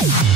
Bye.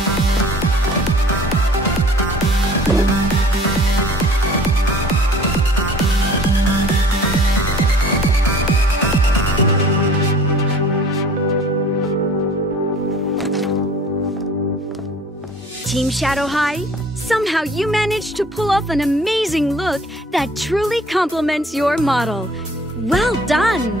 Team Shadow High, somehow you managed to pull off an amazing look that truly complements your model. Well done!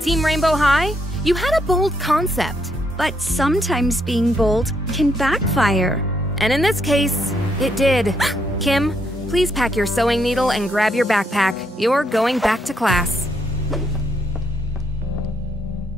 Team Rainbow High, you had a bold concept. But sometimes being bold can backfire. And in this case, it did. Kim, please pack your sewing needle and grab your backpack. You're going back to class.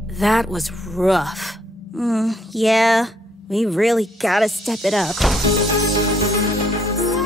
That was rough. Mm, yeah, we really gotta step it up.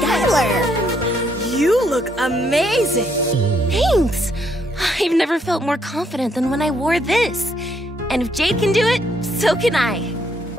Skylar! You look amazing! Thanks! I've never felt more confident than when I wore this. And if Jade can do it, so can I.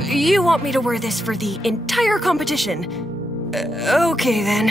You want me to wear this for the entire competition? Uh, okay then.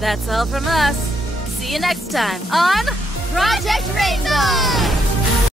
That's all from us. See you next time on Project Rainbow!